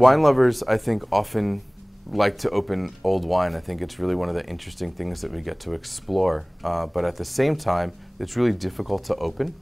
wine lovers, I think, often like to open old wine. I think it's really one of the interesting things that we get to explore. Uh, but at the same time, it's really difficult to open.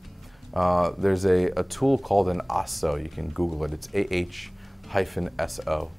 Uh, there's a, a, tool called an Ah-So. You can Google it. It's AH hyphen SO.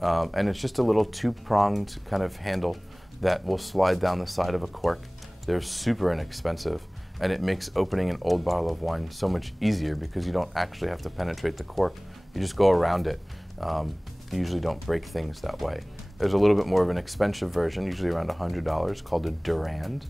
Um, and it's just a little two-pronged kind of handle that will slide down the side of a cork. They're super inexpensive and it makes opening an old bottle of wine so much easier because you don't actually have to penetrate the cork. You just go around it. Um, usually don't break things that way. There's a little bit more of an expensive version, usually around $100, called a Durand,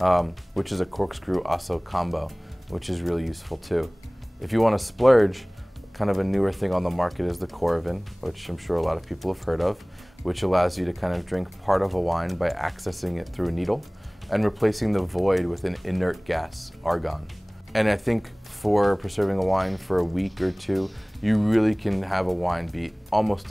um, which is a corkscrew Ah-So combo, which is really useful too. If you want to splurge, kind of a newer thing on the market is the Coravin, which I'm sure a lot of people have heard of, which allows you to kind of drink part of a wine by accessing it through a needle and replacing the void with an inert gas, argon. And I think for preserving a wine for a week or two, you really can have a wine be almost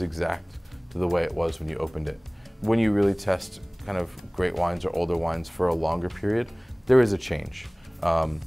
exact to the way it was when you opened it. When you really test kind of great wines or older wines for a longer period, there is a change. Um,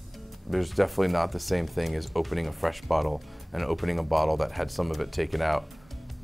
there's definitely not the same thing as opening a fresh bottle and opening a bottle that had some of it taken out,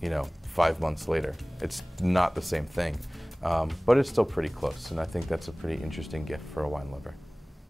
you know, five months later. It's not the same thing, um, but it's still pretty close, and I think that's a pretty interesting gift for a wine lover.